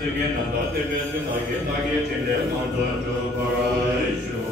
Again, and that the best in again, again, in the Mandra Joe Parai Shoe.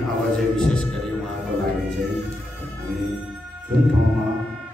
अब चाहिँ विशेष गरी उहाँको लागि चाहिँ हामी जुन ठाउँमा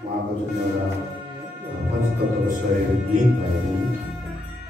उहाँको जुन एउटा पञ्चतत्वको सहयोग लिङ्क भएको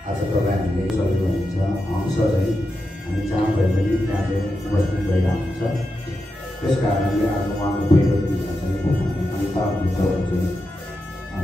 आज तपाईँ हामीले चलेको हुन्छ अंश चाहिँ हामी जहाँ भए पनि त्यहाँ चाहिँ उपस्थित भइरहेको हुन्छ त्यस कारणले आज उहाँको पहिलो दिनमा चाहिँ अमिताभ बुद्धहरू चाहिँ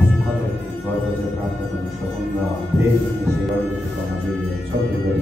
सुखद प्राप्त गर्न सकौँ र फेरि यसै गरिमा चाहिँ छ। त्यो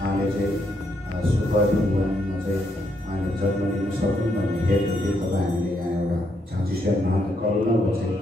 उहाँले चाहिँ जीवनमा चाहिँ उहाँले जन्म लिन सकौँ भन्ने हेर्दै तपाईँ हामीले यहाँ एउटा झाँसी महान करुणाको चाहिँ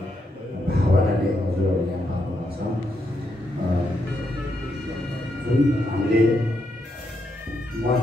भावनाले हजुरहरू यहाँ पाउनुहुन्छ जुन हामीले मन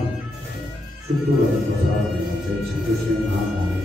शुद्ध गर्नुपर्छ भनेर चाहिँ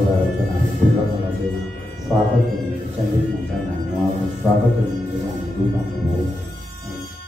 उहाँको स्वागत गर्ने हामी दुर्गामा हो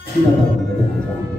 किन त भन्दाखेरि आज हाम्रो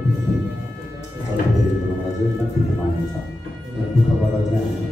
चाहिँ मुक्ति मानिन्छ दुःखबाट चाहिँ हामी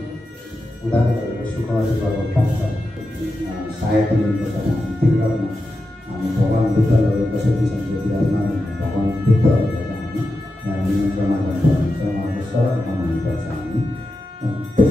उदाहरण गरेर सुख गरेर पाउँछ सहायता लिनुपर्छ हामी तिर्गमा हामी भगवान् बुद्धलाई कसरी सन्चो विराजमान भगवान् बुद्धहरूलाई चाहिँ हामी यहाँ निमन्त्रणा गर्नुपर्छ उहाँको शरणमा हुनुपर्छ हामी त्यसै कारण हामी शरीरले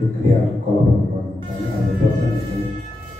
त्यो क्रियाकलापहरू गर्नु चाहिँ अब वचनहरू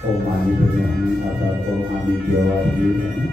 ओ मानी पनि हामी अर्थात् ओ हामी व्यवहारले होइन है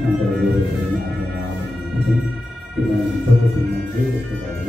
अन्त उहाँहरू चाहिँ किनभने जब दिनमा जे जस्तो भयो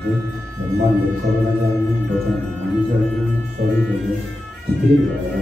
चाहिँ मनले करुणा जानु वचन हामी जानु शरीरले भएर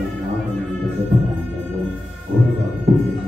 निम्ति चाहिँ पुगेको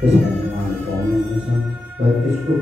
त्यस कारण उहाँले पाउनुहुनेछ र त्यसको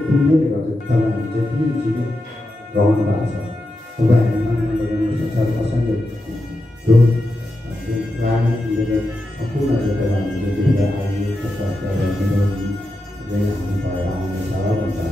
पनि जीवित रहनु भएको छ तपाईँहरूले जो सम्पूर्ण चाहिँ तपाईँहरूले देखेर आइयो त्यसलाई चाहिँ हामी भएर आउनेछ भन्दा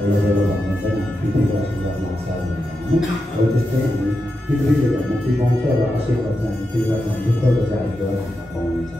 एउटा बेला भन्नु चाहिँ हामी पृथ्वीको आशीर्वाद लाग्छ भनेर त्यस्तै हामी पृथ्वीले भन्न के पाउँछ र आशीर्वाद चाहिँ हामी पृथ्वीलाई दुःखको चाहिँ आशीर्वाद हामी पाउनेछ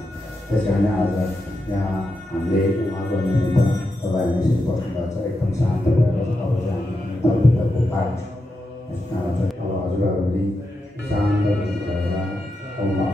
त्यस कारण आज यहाँ हामीले उहाँको निमित्त तपाईँहरूले यसरी बस्नुभएको छ एकदम शान्त भएर अब हजुरहरूले शान्त भएर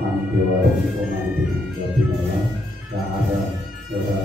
आम देवाको मान्ति गरिदिनु र आज एउटा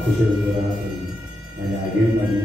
खुसीको कुरा मैले अघि पनि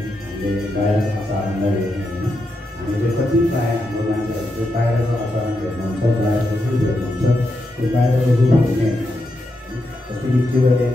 हामीले होइन हामीले कति प्रायः हाम्रो मान्छेहरू बाहिरको हेर्नुहुन्छ बाहिरको रूप हेर्नुहुन्छ त्यो बाहिरको के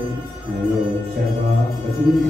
यो शेर्पा जति पनि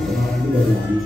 धर्म हामी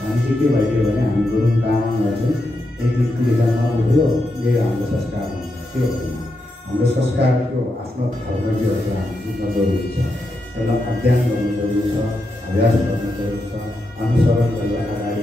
हामी के भइदियो भने हामी गुरुङ तामाङलाई चाहिँ एक दिन पूजामा उठ्यो यही हाम्रो संस्कार हुन्छ त्यो होइन हाम्रो संस्कार त्यो आफ्नो धर्मजीहरूलाई हामी बुझ्न जरुरी छ त्यसलाई अध्ययन गर्नु जरुरी छ अभ्यास गर्नु जरुरी छ अनुसरण गरेर अगाडि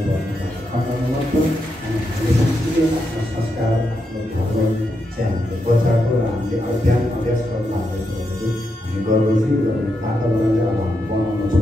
मात्र अनि हामीले आफ्नो संस्कार आफ्नो धर्म चाहिँ हामीले बचाएको र हामीले अध्ययन अभ्यास गर्नु छ भने चाहिँ हामी गर्व गर्ने वातावरण चाहिँ अब हामी बनाउनु छ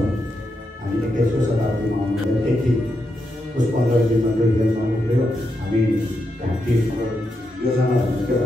हामी एक्काइसौँ शताब्दीमा आउनु दिन उस पन्ध्र दिनमा रेलमा उठ्यो हामी घाँटी योजना भनेको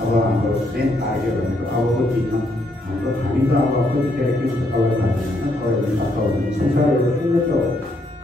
अब हाम्रो मेन टार्गेट भनेको अबको दिनमा त अब कतिखेर के हुन्छ थाहा छैन तपाईँहरू थाहा हुने संसार एउटा शून्य त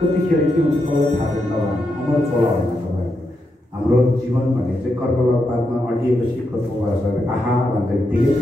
कतिखेर के हुन्छ थाहा छैन तपाईँ अमर चोला होइन तपाईँहरूको हाम्रो जीवन भनेको चाहिँ कर्कल पातमा अडिएपछि कस्तो आहा भन्दा बित्तिकै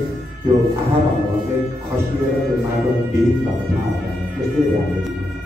त्यो आहा भन्दा भन्दै खसिएर त्यो विहित भएको ठाउँ हुँदैन त्यस्तै हामीले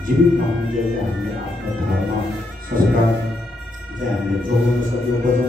जीवित चाहिँ हामीले आफ्नो धर्म संस्कार चाहिँ हामीले जोगाउन सक्यो भने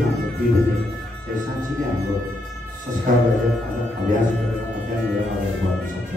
हाम्रो पिँढीले चाहिँ साँच्चै हाम्रो चाहिँ आज अभ्यास गरेर अध्ययन गरेर अगाडि बढ्न सक्छ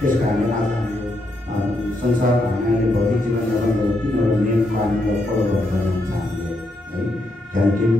त्यस कारणले आज हाम्रो संसार हामीले भौतिक जीवन गरेर तिनवटा नियम कानुनलाई फलो गर्दा हुन्छ हामीले है क्यान्टिन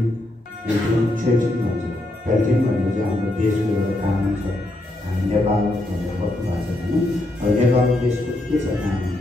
क्यान्टिन छेउछिन भन्छ क्यान्टिन भनेको चाहिँ हाम्रो देशको एउटा कानुन छ हामी नेपाल भनेर बस्नु भएको छ होइन अब नेपालको देशको के छ कानुन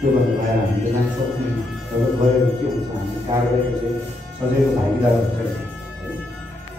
त्योभन्दा बाहिर हामीले जान सक्दैनौँ तर गएर के हुन्छ हामी कारवाहीको चाहिँ सधैँको भागीदार हुन्छ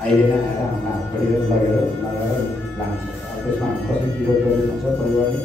अहिले नै आएर हाम्रो हातखडीहरू लगेर लगाएर लान्छ अब त्यसमा हामी कसरी विरोध गरेको हुन्छ परिवारले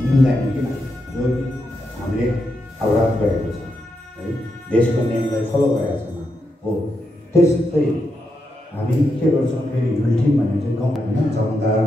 मिल्दैन किन जो हामीले अपराध गरेको छ है देशको नियमलाई फलो गरेका छैन हो त्यस्तै हामी के गर्छौँ फेरि युल्टिम भन्ने चाहिँ गाउँ होइन जमदार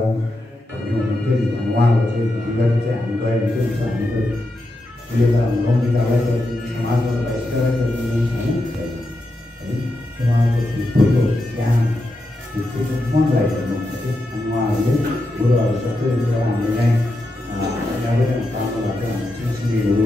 भन्ने हुनुहुन्थ्यो नि उहाँको चाहिँ बिगार चाहिँ हामी भने के हुन्छ हामी त उसले त गाउँ विकासलाई गरिदिने समाजबाट बहिष्कारलाई गरिदिने होइन है उहाँको ठुलो ज्ञान अनि उहाँहरूले गुरुहरू सबै मिलेर हामीलाई भएको हामी गुरु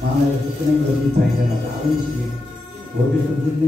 उहाँहरू चाहिँ कुनै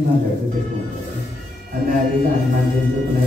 मान्छेहरू चाहिँ हुन्छ अनि अहिले त हामी मान्छे कुनै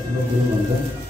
ठुलो गुरु भन्छ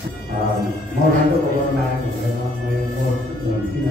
म राम्रो खबर लागेको हुँदैन म किन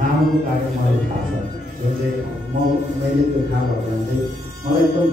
नामको कार्य मलाई थाहा छ। जुन चाहिँ म मैले त्यो थाहा भयो भने चाहिँ मलाई एकदम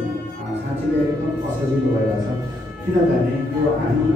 साँच्चीकै एकदम असजिलो भइरहेछ किनभने यो हामी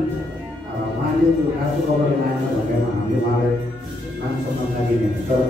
उहाँले त्यो राम्रो खबर लागेन भनेर हामीले उहाँलाई मान सम्मान लागिने तर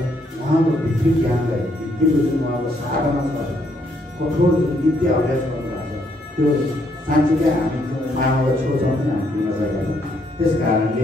उहाँको भित्री ज्ञानलाई भित्रीको जुन उहाँको साधना छ कठोर जुन नित्य अभ्यास गर्नुभएको छ त्यो साँच्चीकै हामी मायाबाट छेउछाउ पनि हामी दिन सकेका छौँ त्यस कारणले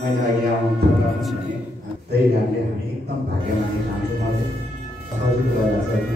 मैले अघि आउनु थाल्नु भने त्यही कारणले हामी एकदम भाग्यमानी ठान्छु मैले सजिलो अगाडि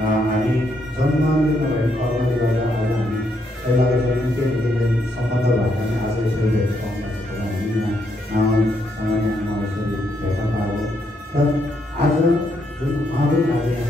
हामी जन्मले गर्दा आज हामी पहिलाको जन्म के सम्बन्ध हामी आज यसरी र आज जुन आज यहाँ छ उहाँले आज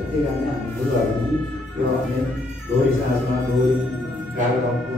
त्यही कारणले हामी गुरुहरू पनि यो अनि दोहोरी साँझमा गाउँको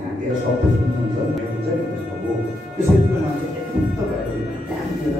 हामी सब सुन्नुहुन्छ हुन्छ। नि? हो। त्यो मान्छे एकदम ध्यान दिएर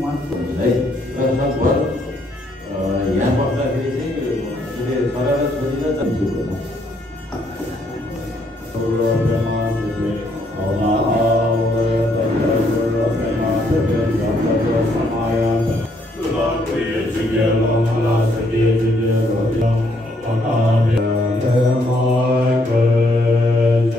उहाँको है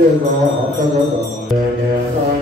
thiên ma họ tăng ở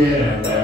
Yeah.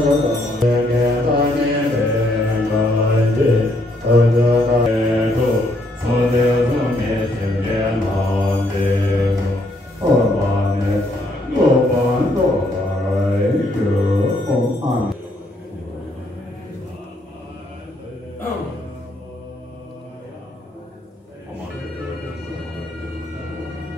Thank you.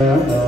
Uh-huh.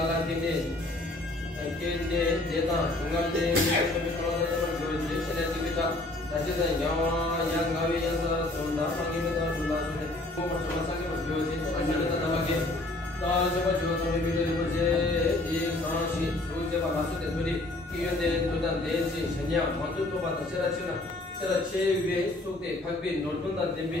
te khakbe norton da dembe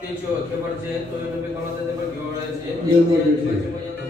te cho khebar che to yo be kama da dembe gyo ra che ne mo ge che mo ya da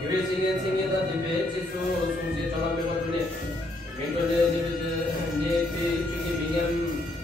ge be singe singe da dembe che so so je tala be ba ne me to le de be ne pe chu ge mingam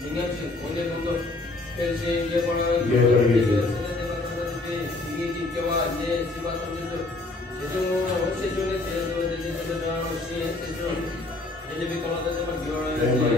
mingam che ko ne ko to pe che ye ko ra ge ko ra ge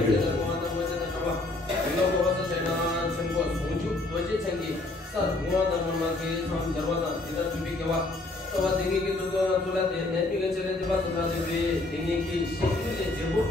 ne sa guna da ma ke sam darwa da ida chubi ke wa. To wa dengi ki tu ga tu la de ne pi ga chele de ba tu la de be dengi ki shi tu le je bu.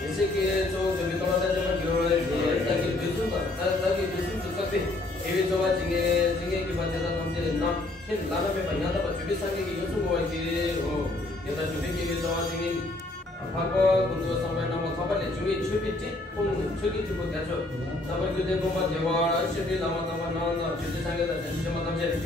Ese ke cho ke bi to ma da je ma gyo re de ta ki bi su ta ta ta ki bi su tu sa pe. E wi to wa jinge jinge ki ba de da tam de na. Ke la na me ba ya da ba chubi sa ke ki yo tu go wa ki o oh, ye ta chubi ke ge to wa jinge 파가 군도 상배 나무 사발에 주위 주비지 공 주기 주고 대죠 사발 교대 공마 대와 시비 남아 남아 나나 주지 상에다 주지 마담제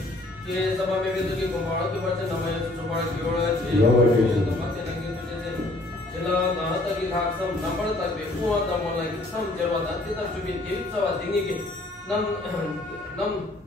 게 사바 메베도 게 공마 그 바체 남아요 주바라 교라 지 남아테 나게 주제 제라 나타기 각섬 남바다 베후와 담올라 기섬 제와다 티다 주비 데비차와 딩이게 남남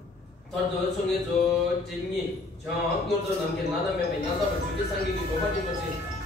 저도 총에 저 딩이 저 노조 남게 나나 메베 야다 주지 상게 고바지 버지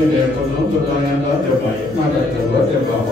จะเด็กคนนู้นคนนี้ก็จะไปมาได้แต่ว่าจะบอก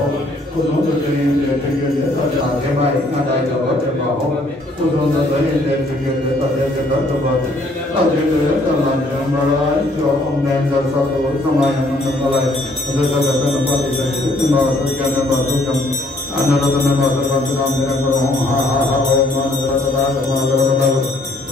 คนนู้นคนนี้เด็กคนนี้ก็จะจะไปมาได้แต่ว่าจะบอกคนนู้นคนนี้เด็กคนนี้ก็จะจะไปจะบอกก็จะเด็กคนนั้นจะมาได้จะองค์เดนจะสัตว์สมัยนั้นจะมาได้จะจะจะจะมาได้จะมาได้จะมาได้จะมาได้จะอันนั้นก็จะมาได้จะมาได้จะมาได้จะมาได้จะมาได้จะมา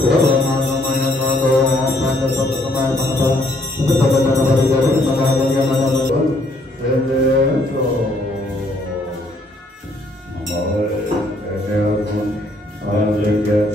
ได้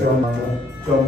chúng chúng